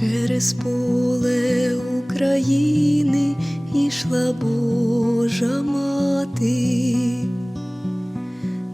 Через поле України ішла Божа мати,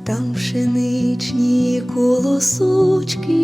там пшеничні колосочки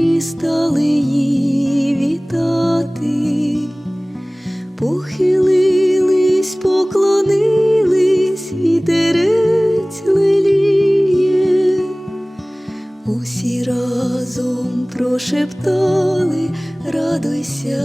прошептали, радуйся,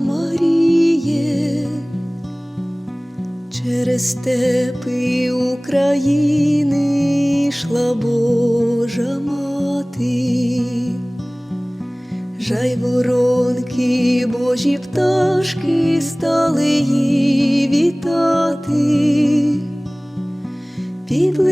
Маріє, через степи України йшла Божа мати. Жайворонки, божі пташки стали її вітати, підлетіли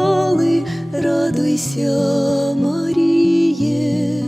щебетали, радуйся, Маріє.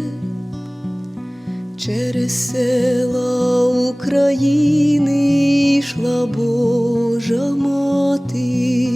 Через села України йшла Божа мати,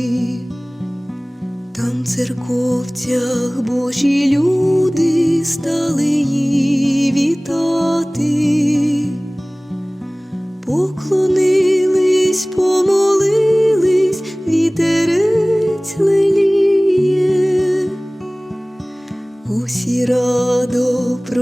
там в церковцях Божі люди стали її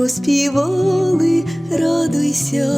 проспівали, радуйся,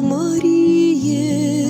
Маріє,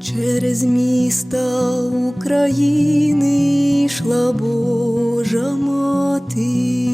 через міста України йшла Божа мати.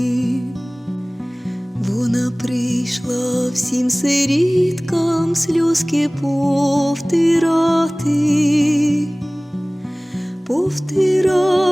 Вона прийшла всім сиріткам сльозки повтирати. Повтирала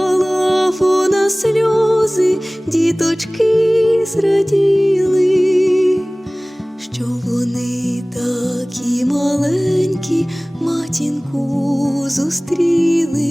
зустріли,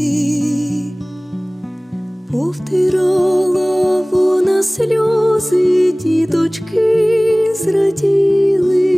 повтирала вона сльози, діточки зраділи,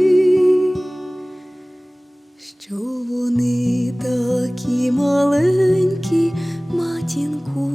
що вони такі маленькі матінку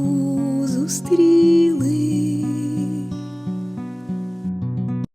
зустріли.